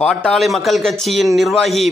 பாட்டாளி மக்கள் கட்சியின் நிர்வாகி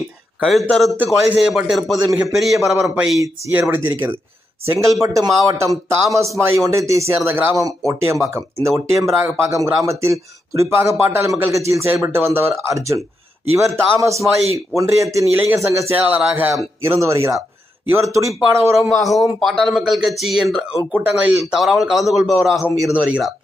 கழுத்தறுத்து கொலை செய்யப்பட்டிருப்பது மிகப்பெரிய பரபரப்பை ஏற்படுத்தியிருக்கிறது. செங்கல்பட்டு மாவட்டம் தாமஸ் மலை ஒன்றியத்தை சேர்ந்த கிராமம் ஒட்டியம்பாக்கம். இந்த ஒட்டியம்பாக்கம் கிராமத்தில் துடிப்பாக பாட்டாளி மக்கள் கட்சியில் செயல்பட்டு வந்தவர் அர்ஜுன். இவர் தாமஸ் மலை ஒன்றியத்தின் இளைஞர் சங்க செயலாளராக இருந்து வருகிறார். இவர் துடிப்பானவரமாகவும் பாட்டாளி மக்கள் கட்சி என்ற கூட்டங்களில் தவறாமல் கலந்து கொள்பவராகவும் இருந்து வருகிறார்.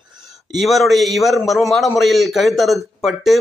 இவருடைய இவர் மர்மமான முறையில் கழுத்தறுப்பட்டு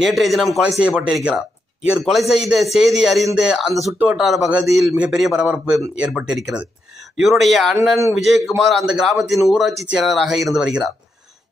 நேற்றைய தினம் கொலை செய்யப்பட்டிருக்கிறார். இவர் கொலை செய்த செய்தி அறிந்து அந்த சுற்றுவட்டார பகுதியில் மிகப்பெரிய பரபரப்பு ஏற்பட்டிருக்கிறது. இவருடைய அண்ணன் விஜயகுமார் அந்த கிராமத்தின் ஊராட்சி செயலாளராக இருந்து வருகிறார்.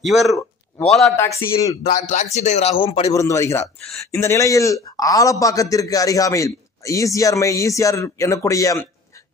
இவர் ஓலா டாக்ஸியில் டாக்ஸி டிரைவராகவும் பணிபுரிந்து வருகிறார். இந்த நிலையில் ஆலப்பாக்கத்திற்கு அருகாமையில் ஈசிஆர் மை ஈசிஆர் எனக்கூடிய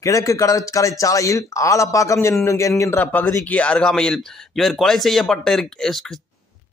கிழக்கு கடற்கரை சாலையில் ஆலப்பாக்கம் என்கின்ற பகுதிக்கு அருகாமையில் இவர் கொலை செய்யப்பட்ட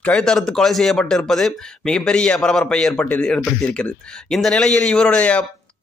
கழுத்தறுத்து கொலை செய்யப்பட்டிருப்பது மிகப்பெரிய பரபரப்பை ஏற்பட்டு ஏற்படுத்தியிருக்கிறது. இந்த நிலையில் இவருடைய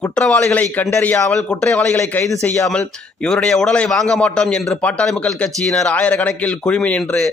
குற்றவாளிகளை கண்டறியாமல் குற்றவாளிகளை கைது செய்யாமல் இவருடைய உடலை வாங்க மாட்டோம் என்று பாட்டாளி மக்கள் கட்சியினர் ஆயிரக்கணக்கில் குழுமி நின்று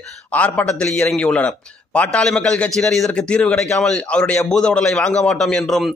ஆர்ப்பாட்டத்தில் இறங்கியுள்ளனர். பாட்டாளி மக்கள் கட்சியினர் இதற்கு தீர்வு கிடைக்காமல் அவருடைய பூத உடலை வாங்க மாட்டோம் என்றும்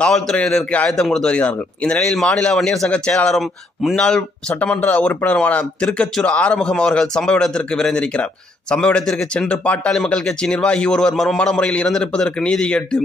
காவல்துறையினருக்கு ஆயத்தம் கொடுத்து வருகிறார்கள். இந்த நிலையில் மாநில வன்னியர் சங்க செயலாளரும் முன்னாள் சட்டமன்ற உறுப்பினருமான திருக்கச்சூர் ஆறுமுகம் அவர்கள் சம்பவ இடத்திற்கு விரைந்திருக்கிறார். சம்பவ இடத்திற்கு சென்று பாட்டாளி மக்கள் கட்சி நிர்வாகி ஒருவர் மர்மமான முறையில் இறந்திருப்பதற்கு நீதி கேட்டு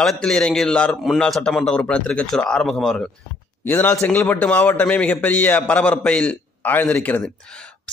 களத்தில் இறங்கியுள்ளார் முன்னாள் சட்டமன்ற உறுப்பினர் திருக்கச்சூர் ஆறுமுகம் அவர்கள். இதனால் செங்கல்பட்டு மாவட்டமே மிகப்பெரிய பரபரப்பில் ஆழ்ந்திருக்கிறது.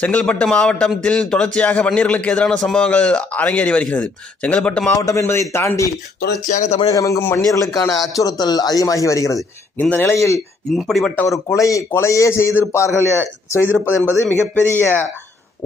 செங்கல்பட்டு மாவட்டத்தில் தொடர்ச்சியாக வன்னியர்களுக்கு எதிரான சம்பவங்கள் அரங்கேறி வருகிறது. செங்கல்பட்டு மாவட்டம் என்பதை தாண்டி தொடர்ச்சியாக தமிழகம் எங்கும் வன்னியர்களுக்கான அச்சுறுத்தல் அதிகமாகி வருகிறது. இந்த நிலையில் இப்படிப்பட்ட ஒரு கொலை கொலையே செய்திருப்பார்கள் செய்திருப்பது என்பது மிகப்பெரிய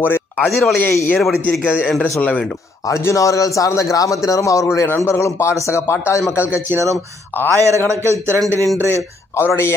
ஒரு அதிர்வலையை ஏற்படுத்தியிருக்கிறது என்று சொல்ல வேண்டும். அர்ஜுன் அவர்கள் சார்ந்த கிராமத்தினரும் அவர்களுடைய நண்பர்களும் பா சக பாட்டாளி மக்கள் கட்சியினரும் ஆயிரக்கணக்கில் திரண்டு நின்று அவருடைய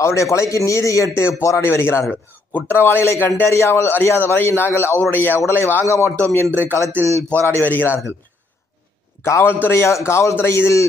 அவருடைய கொலைக்கு நீதி கேட்டு போராடி வருகிறார்கள். குற்றவாளிகளை கண்டறியாமல் அறியாத வரை நாங்கள் அவருடைய உடலை வாங்க மாட்டோம் என்று களத்தில் போராடி வருகிறார்கள். காவல்துறை காவல்துறை இதில்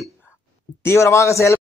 தீவிரமாக செயல்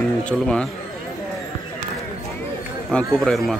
ம் சொல்லுமா. ஆ கூப்பிட்றாருமா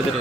எதிர்.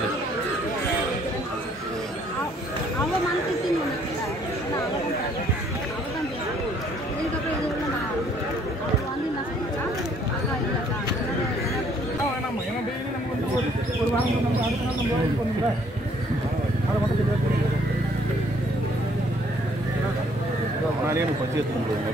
முன்னாடியே எனக்கு பற்றி எடுத்து முடியும்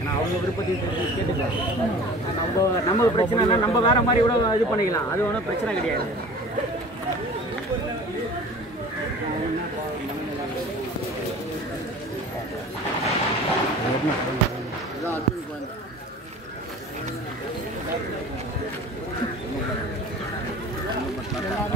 ஏன்னா அவங்க விருப்பத்தை கேட்டுக்கலாம். நம்ம நமக்கு பிரச்சனைனா நம்ம வேற மாதிரி கூட இது பண்ணிக்கலாம். அது ஒன்றும் பிரச்சனை கிடையாது.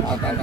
మగన